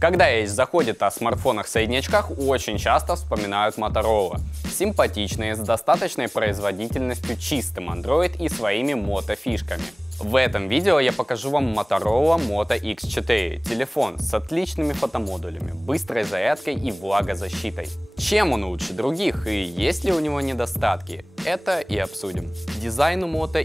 Когда речь заходит о смартфонах-среднячках, очень часто вспоминают Motorola. Симпатичные, с достаточной производительностью, чистым Android и своими мото-фишками. В этом видео я покажу вам Motorola Moto X4, телефон с отличными фотомодулями, быстрой зарядкой и влагозащитой. Чем он лучше других и есть ли у него недостатки? Это и обсудим. Дизайн у Moto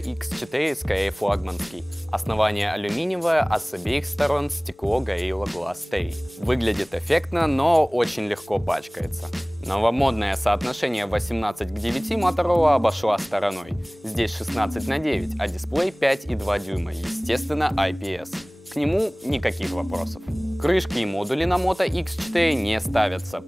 X4 скорее флагманский. Основание алюминиевое, а с обеих сторон стекло Gorilla Glass 3. Выглядит эффектно, но очень легко пачкается. Новомодное соотношение 18 к 9 Motorola обошла стороной. Здесь 16 на 9, а дисплей 5,2 дюйма, естественно IPS. К нему никаких вопросов. Крышки и модули на Moto X4 не ставятся,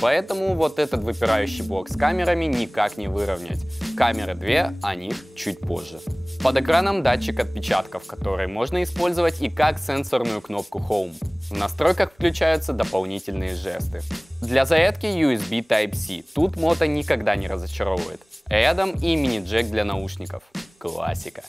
поэтому вот этот выпирающий блок с камерами никак не выровнять. Камеры две, о них чуть позже. Под экраном датчик отпечатков, который можно использовать и как сенсорную кнопку Home. В настройках включаются дополнительные жесты. Для зарядки USB Type-C. Тут Moto никогда не разочаровывает. Рядом и мини-джек для наушников. Классика.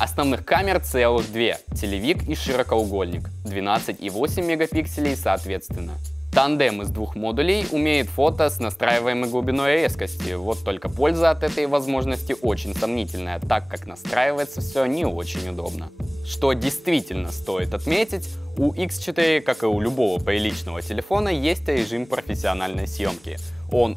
Основных камер целых две. Телевик и широкоугольник. 12 и 8 мегапикселей соответственно. Тандем из двух модулей умеет фото с настраиваемой глубиной резкости, вот только польза от этой возможности очень сомнительная, так как настраивается все не очень удобно. Что действительно стоит отметить, у X4, как и у любого приличного телефона, есть режим профессиональной съемки. Он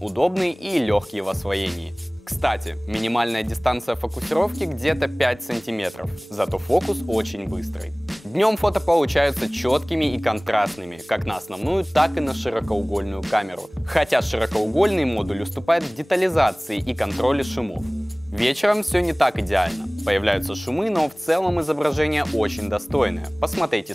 удобный и легкий в освоении. Кстати, минимальная дистанция фокусировки где-то 5 сантиметров, зато фокус очень быстрый. Днем фото получаются четкими и контрастными, как на основную, так и на широкоугольную камеру. Хотя широкоугольный модуль уступает в детализации и контроле шумов. Вечером все не так идеально. Появляются шумы, но в целом изображение очень достойное. Посмотрите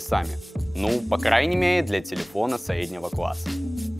сами. Ну, по крайней мере, для телефона среднего класса.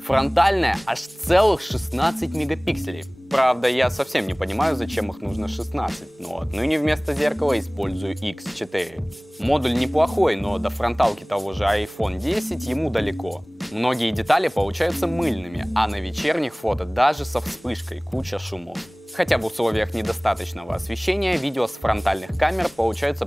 Фронтальная аж целых 16 мегапикселей. Правда, я совсем не понимаю, зачем их нужно 16, но отныне вместо зеркала использую X4. Модуль неплохой, но до фронталки того же iPhone 10 ему далеко. Многие детали получаются мыльными, а на вечерних фото даже со вспышкой куча шумов. Хотя в условиях недостаточного освещения видео с фронтальных камер получаются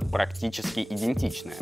практически идентичные.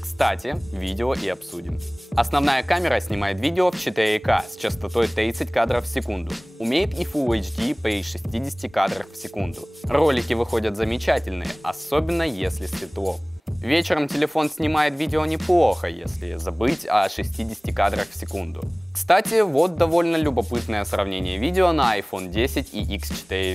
Кстати, видео и обсудим. Основная камера снимает видео в 4К с частотой 30 кадров в секунду. Умеет и Full HD при 60 кадрах в секунду. Ролики выходят замечательные, особенно если светло. Вечером телефон снимает видео неплохо, если забыть о 60 кадрах в секунду. Кстати, вот довольно любопытное сравнение видео на iPhone 10 и X4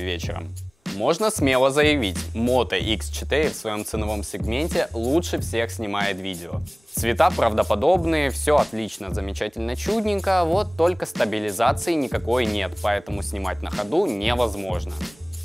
вечером. Можно смело заявить, Moto X4 в своем ценовом сегменте лучше всех снимает видео. Цвета правдоподобные, все отлично, замечательно, чудненько, вот только стабилизации никакой нет, поэтому снимать на ходу невозможно.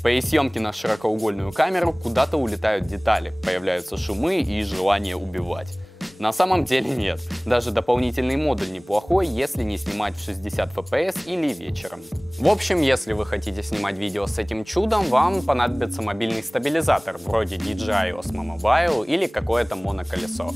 При съемке на широкоугольную камеру куда-то улетают детали, появляются шумы и желание убивать. На самом деле нет. Даже дополнительный модуль неплохой, если не снимать в 60 FPS или вечером. В общем, если вы хотите снимать видео с этим чудом, вам понадобится мобильный стабилизатор вроде DJI Osmo Mobile или какое-то моноколесо.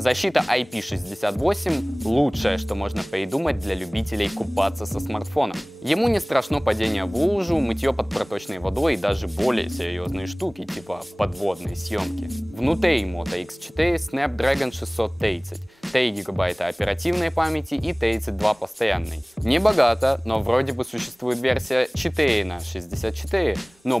Защита IP68 – лучшее, что можно придумать для любителей купаться со смартфоном. Ему не страшно падение в лужу, мытье под проточной водой и даже более серьезные штуки, типа подводной съемки. Внутри Moto X4 Snapdragon 630, 3 гигабайта оперативной памяти и 32 постоянной. Не богато, но вроде бы существует версия 4 на 64, но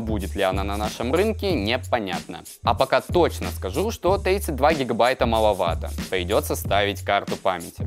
будет ли она на нашем рынке, непонятно. А пока точно скажу, что 32 гигабайта маловато придется ставить карту памяти.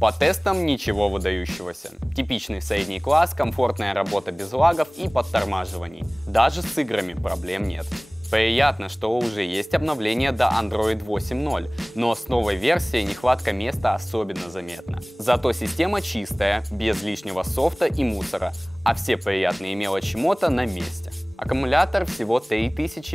По тестам ничего выдающегося. Типичный средний класс, комфортная работа без лагов и подтормаживаний. Даже с играми проблем нет. Приятно, что уже есть обновление до Android 8.0, но с новой версией нехватка места особенно заметна. Зато система чистая, без лишнего софта и мусора, а все приятные мелочи мото на месте. Аккумулятор всего 3000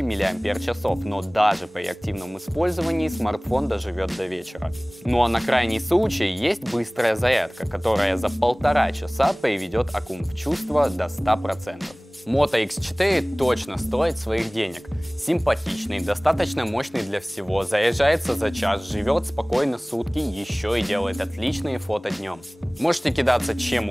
мАч, но даже при активном использовании смартфон доживет до вечера. Ну а на крайний случай есть быстрая зарядка, которая за полтора часа приведет аккум в чувство до 100%. Moto X4 точно стоит своих денег. Симпатичный, достаточно мощный для всего, заряжается за час, живет спокойно сутки, еще и делает отличные фото днем. Можете кидаться чем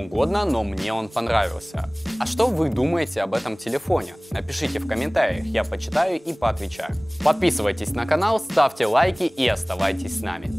угодно, но мне он понравился. А что вы думаете об этом телефоне? Напишите в комментариях, я почитаю и поотвечаю. Подписывайтесь на канал, ставьте лайки и оставайтесь с нами.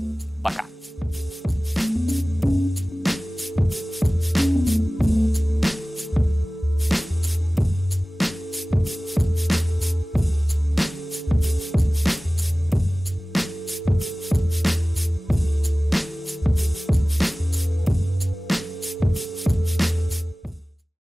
Пока!